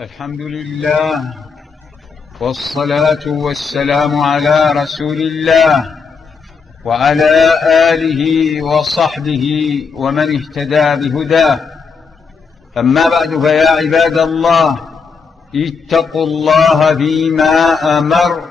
الحمد لله والصلاة والسلام على رسول الله وعلى آله وصحبه ومن اهتدى بهداه. أما بعد فيا عباد الله اتقوا الله فيما أمر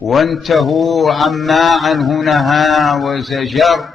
وانتهوا عما عنه نهى وزجر.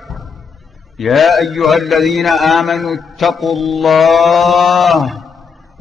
يا أيها الذين آمنوا اتقوا الله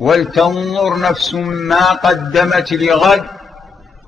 ولتنظر نفس ما قدمت لغد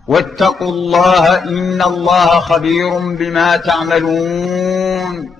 واتقوا الله إن الله خبير بما تعملون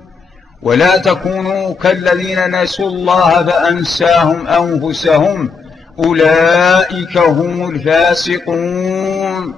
ولا تكونوا كالذين نسوا الله فأنساهم أنفسهم أولئك هم الفاسقون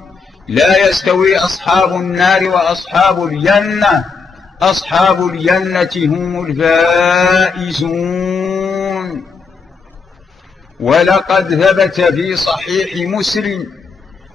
لا يستوي أصحاب النار وأصحاب الجنة أصحاب الجنة هم الفائزون ولقد ثبت في صحيح مسلم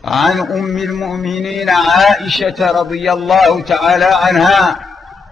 عن أم المؤمنين عائشة رضي الله تعالى عنها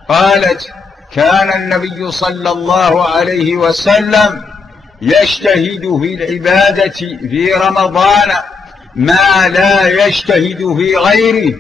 قالت كان النبي صلى الله عليه وسلم يجتهد في العبادة في رمضان ما لا يجتهد في غيره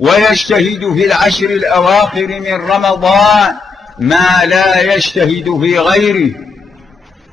ويجتهد في العشر الأواخر من رمضان ما لا يجتهد في غيره.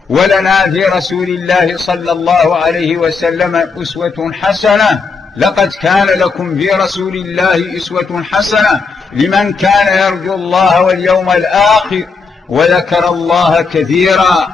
ولنا في رسول الله صلى الله عليه وسلم أسوة حسنة. لقد كان لكم في رسول الله أسوة حسنة لمن كان يرجو الله واليوم الآخر وذكر الله كثيرا.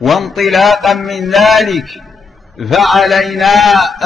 وانطلاقا من ذلك فعلينا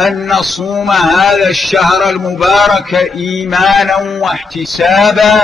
أن نصوم هذا الشهر المبارك إيمانا واحتسابا.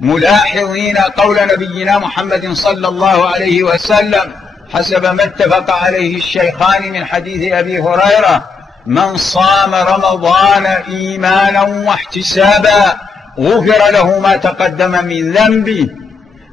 ملاحظين قول نبينا محمد صلى الله عليه وسلم حسب ما اتفق عليه الشيخان من حديث أبي هريرة من صام رمضان إيمانا واحتسابا غفر له ما تقدم من ذنبه.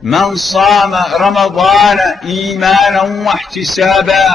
من صام رمضان إيمانا واحتسابا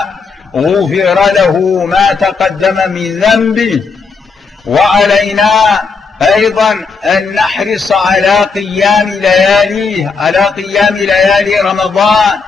غفر له ما تقدم من ذنبه. وعلينا أيضا أن نحرص على قيام لياليه على قيام ليالي رمضان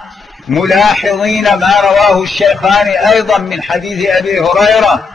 ملاحظين ما رواه الشيخان أيضا من حديث أبي هريرة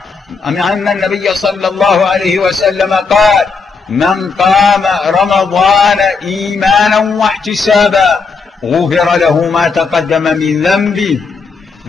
أن النبي صلى الله عليه وسلم قال من قام رمضان إيمانا واحتسابا غفر له ما تقدم من ذنبه.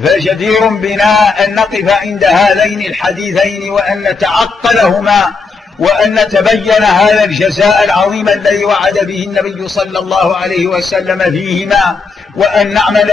فجدير بنا أن نقف عند هذين الحديثين وأن نتعقلهما وأن نتبين هذا الجزاء العظيم الذي وعد به النبي صلى الله عليه وسلم فيهما وأن نعمل,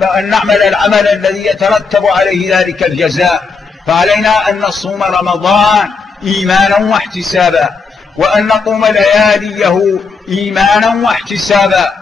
وأن نعمل العمل الذي يترتب عليه ذلك الجزاء. فعلينا أن نصوم رمضان إيمانا واحتسابا وأن نقوم لياليه إيمانا واحتسابا.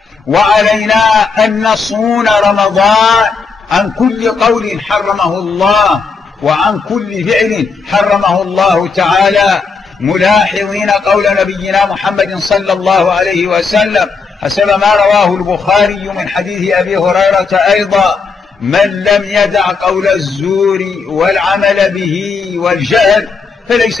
وعلينا أن نصون رمضان عن كل قول حرمه الله. وعن كل فعل حرمه الله تعالى. ملاحظين قول نبينا محمد صلى الله عليه وسلم. حسب ما رواه البخاري من حديث أبي هريرة أيضا. من لم يدع قول الزور والعمل به والجهل فليس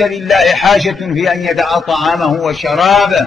لله حاجة في أن يدع طعامه وشرابه.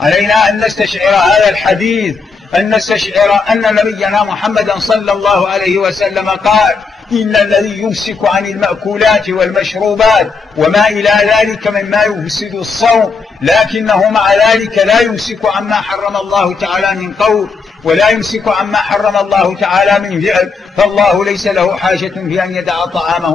علينا أن نستشعر هذا الحديث أن نستشعر أن نبينا محمدا صلى الله عليه وسلم قال إن الذي يمسك عن المأكولات والمشروبات وما إلى ذلك مما يفسد الصوم لكنه مع ذلك لا يمسك عما حرم الله تعالى من قول ولا يمسك عما حرم الله تعالى من فعل. فالله ليس له حاجة في أن يدع طعامه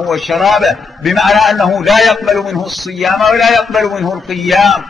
وشرابه بمعنى أنه لا يقبل منه الصيام ولا يقبل منه القيام.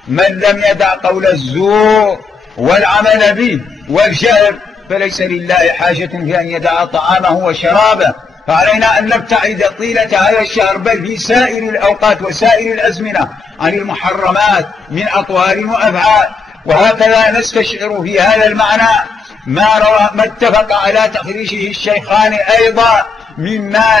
من لم يدع قول الزور والعمل به والجهر فليس لله حاجة في أن يدع طعامه وشرابه. فعلينا أن نبتعد طيلة هذا الشهر بل في سائر الأوقات وسائر الأزمنة عن المحرمات من أطوار وأفعال وهكذا نستشعر في هذا المعنى ما, روى ما اتفق على تخريجه الشيخان أيضا مما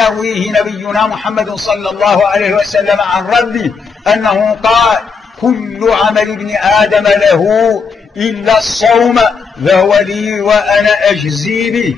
يرويه نبينا محمد صلى الله عليه وسلم عن ربه أنه قال كل عمل ابن آدم له إلا الصوم فهو لي وأنا أجزي به.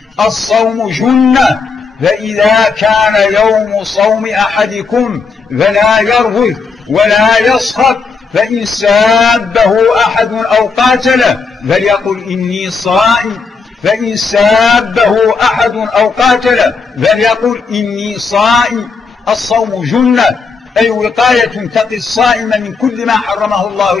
الصوم جنة فإذا كان يوم صوم أحدكم فلا يرفث ولا يصخب فإن سابه أحد أو قاتله فليقل إني صائم. فإن سابه أحد أو قاتله فليقل إني صائم. الصوم جنة أي وقاية تقي الصائم من كل ما حرمه الله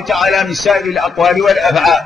تعالى من سائر الأقوال والأفعال.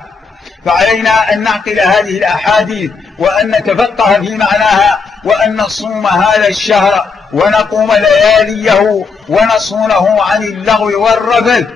فعلينا أن نعقل هذه الأحاديث وأن نتفقه في معناها. وأن نصوم هذا الشهر ونقوم لياليه ونصونه عن اللغو والرفث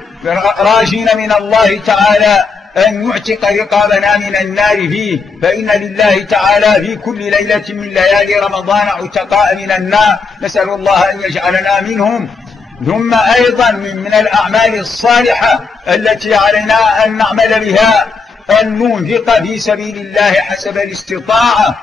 راجين من الله تعالى أن يعتق رقابنا من النار فيه. فإن لله تعالى في كل ليلة من ليالي رمضان عتقاء من النار. نسأل الله أن يجعلنا منهم. ثم أيضا من, من الأعمال الصالحة التي علينا أن نعمل بها أن ننفق في سبيل الله حسب الاستطاعة.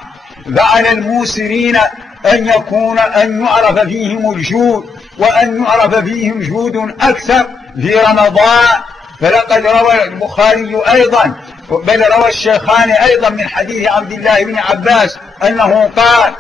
فعلى الموسرين أن يكون أن يعرف فيهم الجود وأن يعرف فيهم جود أكثر في رمضان. فلقد روى البخاري أيضا بل روى الشيخان أيضا من حديث عبد الله بن عباس أنه قال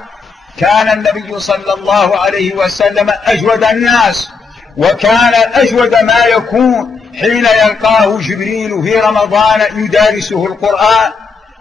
كان النبي صلى الله عليه وسلم أجود الناس وكان أجود ما يكون حين يلقاه جبريل في رمضان يدارسه القرآن.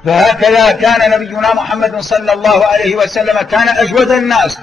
فهكذا كان نبينا محمد صلى الله عليه وسلم كان أجود الناس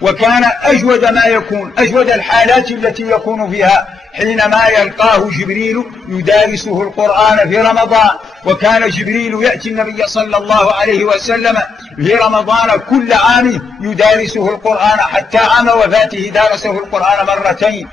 وكان أجود ما يكون أجود الحالات التي يكون فيها حينما يلقاه جبريل يدارسه القرآن في رمضان وكان جبريل يأتي النبي صلى الله عليه وسلم في رمضان كل عام يدارسه القرآن حتى عام وفاته دارسه القرآن مرتين.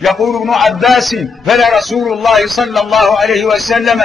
يقول ابن عباس فلا رسول الله صلى الله عليه وسلم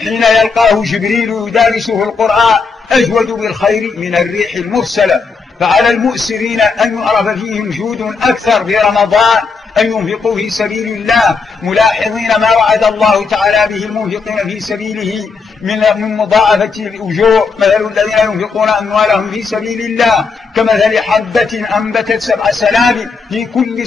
حين يلقاه جبريل يدارسه القرآن أجود بالخير من الريح المرسلة. فعلى المؤسرين أن يعرف فيهم جود أكثر في رمضان أن ينفقوا في سبيل الله ملاحظين ما وعد الله تعالى به المنفقين في سبيله. من من مضاعفة الأجور. مثل الذين ينفقون أموالهم في سبيل الله كمثل حبة أنبتت سبع سنابل في كل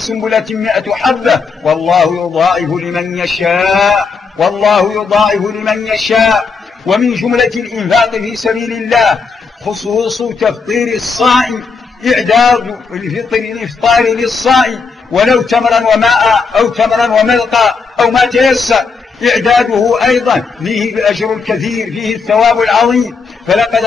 سنبلة مئة حبة. والله يضاعف لمن يشاء. والله يضاعف لمن يشاء. ومن جملة الإنفاق في سبيل الله خصوص تفطير الصائم. إعداد الفطر الإفطار للصائم. ولو تمرا وماء أو تمرا وملقى أو ما تيسر. إعداده أيضا فيه الأجر الكثير فيه الثواب العظيم. فلقد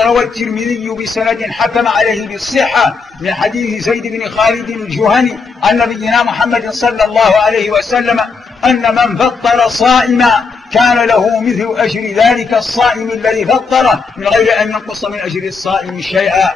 روى الترمذي بسند حكم عليه بالصحة من حديث زيد بن خالد الجهني عن نبينا محمد صلى الله عليه وسلم أن من فطر صائما كان له مثل أجر ذلك الصائم الذي فطره من غير أن ينقص من أجر الصائم شيئا.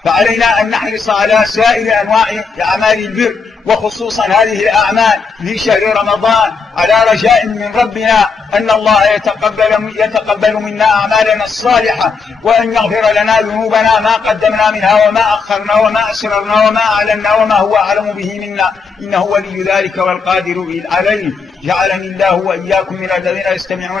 فعلينا أن نحرص على سائر أنواع أعمال البر وخصوصا هذه الأعمال في شهر رمضان. على رجاء من ربنا أن الله يتقبل, يتقبل منا أعمالنا الصالحة وأن يغفر لنا ذنوبنا ما قدمنا منها وما أخرنا وما أسررنا وما أعلنا وما هو أعلم به منا. إنه ولي ذلك والقادر عليه جعلني الله وإياكم من الذين يستمعون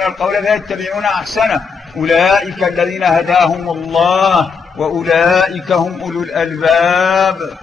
القول فيتبعون أحسنه. أولئك الذين هداهم الله. وأولئك هم أولو الألباب.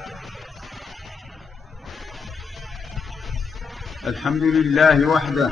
الحمد لله وحده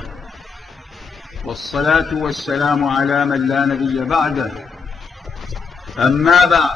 والصلاة والسلام على من لا نبي بعده. أما بعد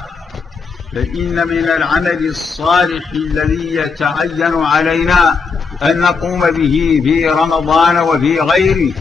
فإن من العمل الصالح الذي يتعين علينا أن نقوم به في رمضان وفي غيره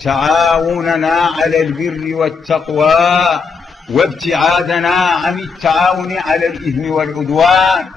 تعاوننا على البر والتقوى. وابتعادنا عن التعاون على الإثم والعدوان.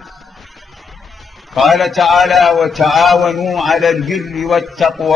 قال تعالى وتعاونوا على البر والتقوى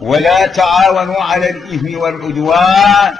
ولا تعاونوا على الإثم والعدوان.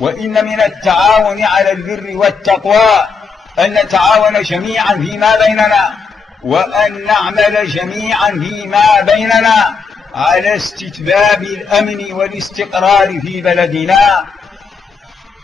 وإن من التعاون على البر والتقوى أن نتعاون جميعا فيما بيننا وأن نعمل جميعا فيما بيننا على استتباب الأمن والاستقرار في بلدنا.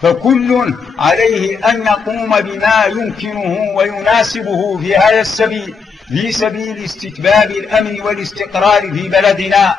فكل عليه أن يقوم بما يمكنه ويناسبه في هذا السبيل في سبيل استتباب الأمن والاستقرار في بلدنا.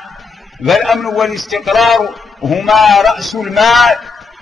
فالأمن والاستقرار هما رأس المال.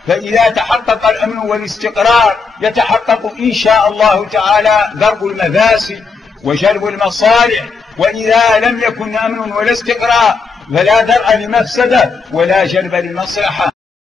فإذا تحقق الأمن والاستقرار يتحقق إن شاء الله تعالى درء المفاسد وجلب المصالح. وإذا لم يكن أمن ولا استقرار فلا درء لمفسدة ولا جلب لمصلحة.